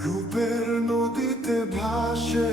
রূপের নদীতে ভাসে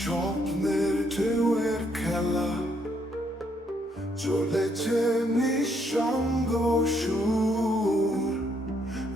স্বপ্নের ঢেউয়ের খেলা। চলেছে নিঃসঙ্গ সুর,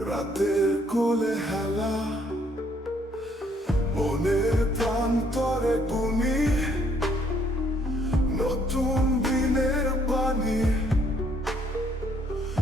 রাতের কোলে হেলা। মনের প্রান্তরে তুমি, নতুন দিনের পানি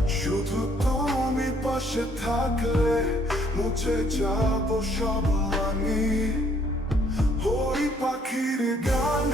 শুধু তুমি পাশে থাকলে মুছে যাব সব মানি ওই পাখির গান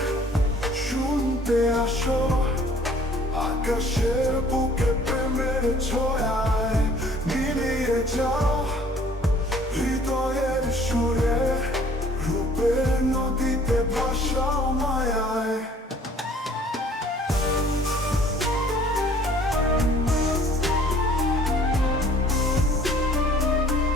শুনতে আসো। আকাশের বুকে প্রেমের ছোঁয়ায় মিলিয়ে যাও। হৃদয়ের সুরে রূপের নদীতে ভাসাও মায়ায়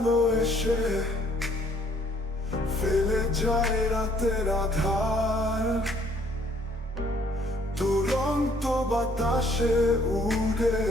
আলো এসে ফেলে যায় রাতের আধার। দুরন্ত বাতাসে উড়ে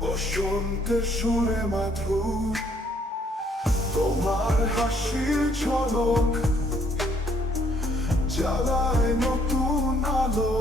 বসন্তের সুরে মাধুর। তোমার হাসির ঝলক জ্বালায় নতুন আলো।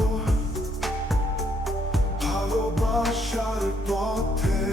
ভালোবাসার পথে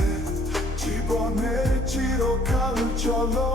চলো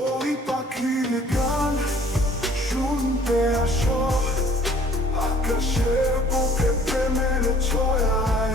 ওই পাখির গান শুনতে আসো। আকাশের বুকে প্রেমের ছোঁয়ায়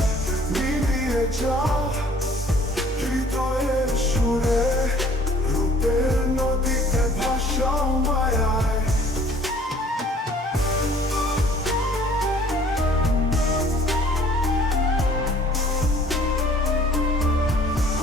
মিলিয়ে যাও। হৃদয়ের সুরে রূপের নদীতে ভাসাও মায়ায়।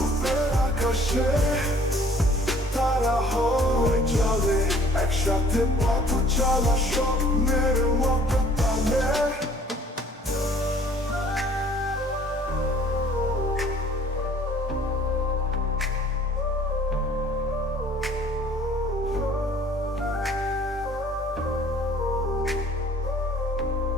উপরের চলে একসাথে পথ চলা স্বপ্নের মতো তালে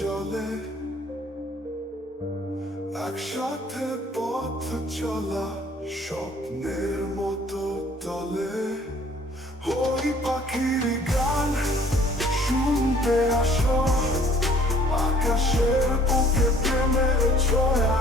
চলে, একসাথে পথ চলা স্বপ্নের মতো তলে। হই পাখির গান শুনতে আসো, আকাশের বুকে প্রেমের ছয়া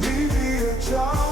মিলিয়ে যাও।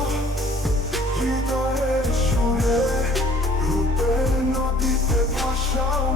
হৃদয়ের সুরে রূপের নদীতে ভাসাও